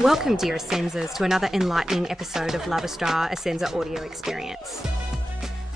Welcome, dear Essenzas, to another enlightening episode of La Vostra Essenza audio experience.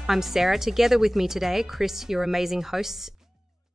I'm Sarah. Together with me today, Chris, your amazing hosts.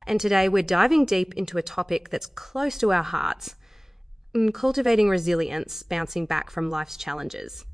And today we're diving deep into a topic that's close to our hearts mm, cultivating resilience, bouncing back from life's challenges.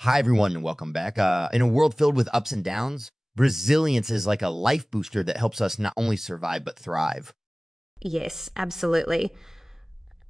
Hi, everyone, and welcome back. Uh, in a world filled with ups and downs, resilience is like a life booster that helps us not only survive, but thrive. Yes, absolutely.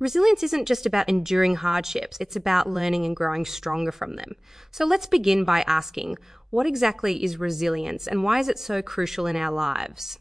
Resilience isn't just about enduring hardships, it's about learning and growing stronger from them. So let's begin by asking what exactly is resilience and why is it so crucial in our lives?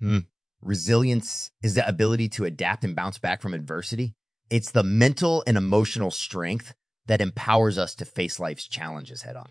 Hmm. Resilience is the ability to adapt and bounce back from adversity. It's the mental and emotional strength that empowers us to face life's challenges head on.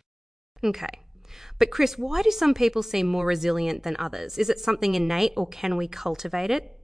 Okay. But, Chris, why do some people seem more resilient than others? Is it something innate or can we cultivate it?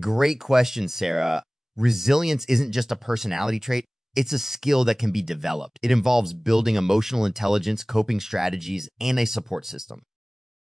Great question, Sarah resilience isn't just a personality trait, it's a skill that can be developed. It involves building emotional intelligence, coping strategies, and a support system.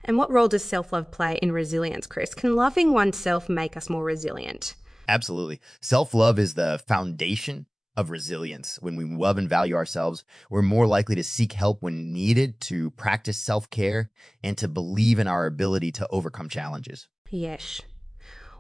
And what role does self love play in resilience, Chris? Can loving oneself make us more resilient? Absolutely. Self love is the foundation of resilience. When we love and value ourselves, we're more likely to seek help when needed, to practice self care, and to believe in our ability to overcome challenges. Yes.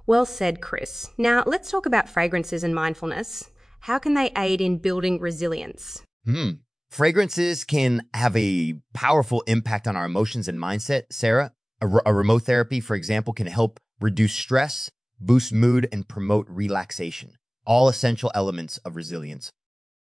Well said, Chris. Now, let's talk about fragrances and mindfulness. How can they aid in building resilience? Hmm. Fragrances can have a powerful impact on our emotions and mindset. Sarah, aromatherapy, for example, can help reduce stress, boost mood, and promote relaxation. All essential elements of resilience.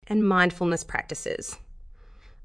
And mindfulness practices.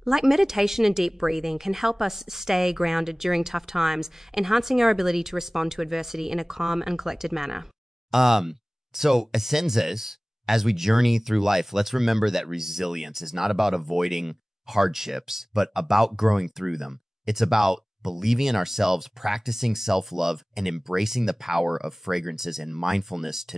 Like meditation and deep breathing can help us stay grounded during tough times, enhancing our ability to respond to adversity in a calm and collected manner. Um, so Essenzas, as we journey through life, let's remember that resilience is not about avoiding hardships, but about growing through them. It's about believing in ourselves, practicing self love, and embracing the power of fragrances and mindfulness to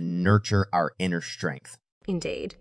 nurture our inner strength. Indeed.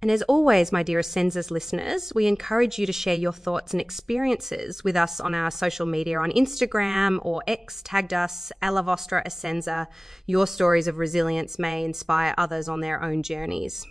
And as always, my dearest Essenzas listeners, we encourage you to share your thoughts and experiences with us on our social media on Instagram or X, tagged us, Alla Vostra Essenza. Your stories of resilience may inspire others on their own journeys.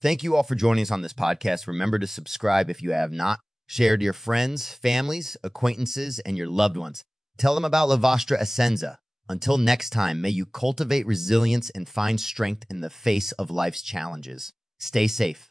Thank you all for joining us on this podcast. Remember to subscribe if you have not. Share to your friends, families, acquaintances, and your loved ones. Tell them about La Vostra Essenza. Until next time, may you cultivate resilience and find strength in the face of life's challenges. Stay safe.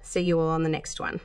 See you all on the next one.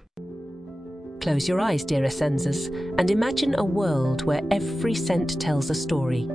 Close your eyes, dear Essenzas, and imagine a world where every scent tells a story.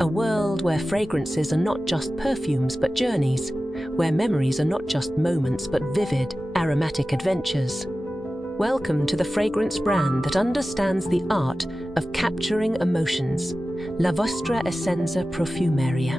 A world where fragrances are not just perfumes but journeys, where memories are not just moments but vivid, aromatic adventures. Welcome to the fragrance brand that understands the art of capturing emotions, La Vostra Essenza Profumeria.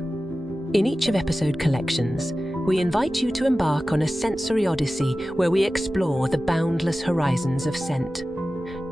In each of episode collections, we invite you to embark on a sensory odyssey where we explore the boundless horizons of scent.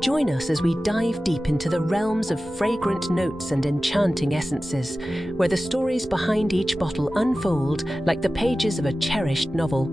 Join us as we dive deep into the realms of fragrant notes and enchanting essences, where the stories behind each bottle unfold like the pages of a cherished novel.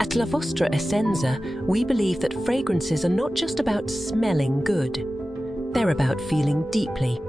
At La Vostra Essenza, we believe that fragrances are not just about smelling good, they're about feeling deeply.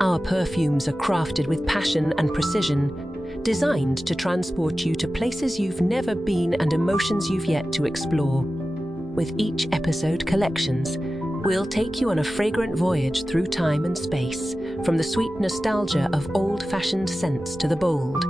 Our perfumes are crafted with passion and precision, designed to transport you to places you've never been and emotions you've yet to explore. With each episode collections, we'll take you on a fragrant voyage through time and space, from the sweet nostalgia of old fashioned scents to the bold,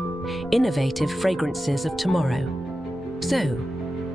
innovative fragrances of tomorrow. So,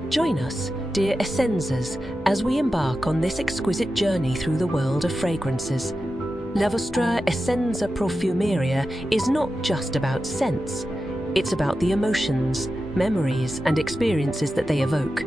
join us, dear Essenzas, as we embark on this exquisite journey through the world of fragrances La Vostra Essenza Profumeria is not just about scents, it's about the emotions, memories, and experiences that they evoke.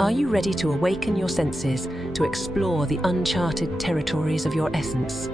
Are you ready to awaken your senses to explore the uncharted territories of your essence?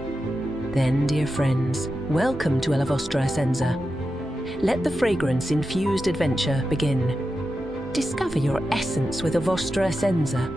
Then, dear friends, welcome to La Vostra Essenza. Let the fragrance infused adventure begin. Discover your essence with a Vostra Essenza.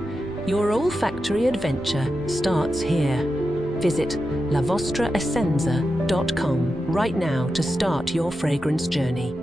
Your olfactory adventure starts here. Visit lavostraessenza.com right now to start your fragrance journey.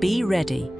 Be ready